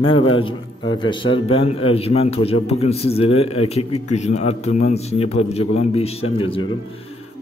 Merhaba arkadaşlar ben Ercüment Hoca. Bugün sizlere erkeklik gücünü arttırmanız için yapılabilecek olan bir işlem yazıyorum.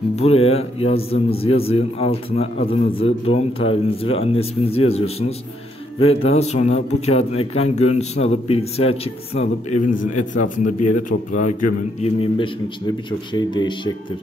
Buraya yazdığınız yazının altına adınızı, doğum tarihinizi ve anne isminizi yazıyorsunuz. Ve daha sonra bu kağıdın ekran görüntüsünü alıp bilgisayar çıktısını alıp evinizin etrafında bir yere toprağa gömün. 20-25 gün içinde birçok şey değişecektir.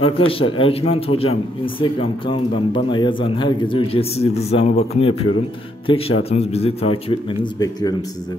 Arkadaşlar Ercüment Hocam Instagram kanalından bana yazan herkese ücretsiz yıldızlama bakımı yapıyorum. Tek şartımız bizi takip etmenizi bekliyorum sizleri.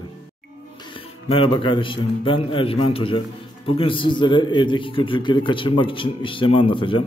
Merhaba kardeşlerim ben Ercüment Hoca. Bugün sizlere evdeki kötülükleri kaçırmak için işlemi anlatacağım.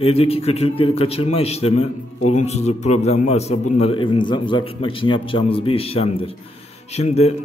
Evdeki kötülükleri kaçırma işlemi olumsuzluk problem varsa bunları evinizden uzak tutmak için yapacağımız bir işlemdir. Şimdi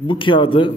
bu kağıdı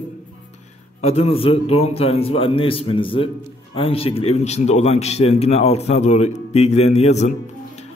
adınızı, doğum tarihinizi ve anne isminizi aynı şekilde evin içinde olan kişilerin yine altına doğru bilgilerini yazın.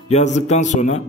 Yazdıktan sonra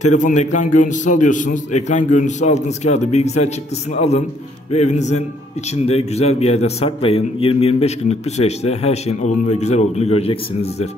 telefonun ekran görüntüsü alıyorsunuz. Ekran görüntüsü aldığınız kağıdı bilgisayar çıktısını alın ve evinizin içinde güzel bir yerde saklayın. 20-25 günlük bir süreçte her şeyin olumlu ve güzel olduğunu göreceksinizdir.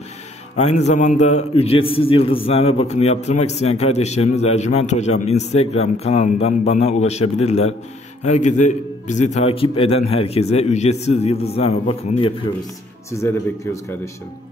Aynı zamanda ücretsiz yıldızname bakımı yaptırmak isteyen kardeşlerimiz Ercüment Hocam Instagram kanalından bana ulaşabilirler. Herkese bizi takip eden herkese ücretsiz yıldızname bakımını yapıyoruz. Sizleri bekliyoruz kardeşlerim.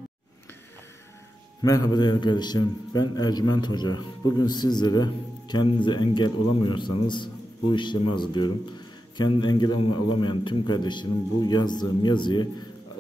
Merhaba değerli kardeşlerim. Ben Ercüment Hoca. Bugün sizlere kendinize engel olamıyorsanız bu işlemi hazırlıyorum. Kendine engel olamayan tüm kardeşlerim bu yazdığım yazıyı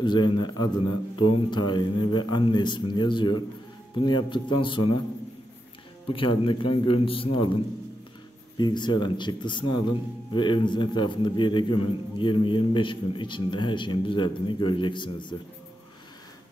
üzerine adını, doğum tarihini ve anne ismini yazıyor. Bunu yaptıktan sonra bu kağıdın ekran görüntüsünü alın. Bilgisayardan çıktısını alın ve evinizin etrafında bir yere gömün. 20-25 gün içinde her şeyin düzeldiğini göreceksinizdir.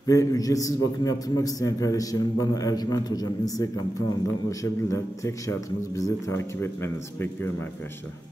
Ve ücretsiz bakım yaptırmak isteyen kardeşlerim bana Ercüment Hocam Instagram kanalından ulaşabilirler. Tek şartımız bizi takip etmeniz. Bekliyorum arkadaşlar.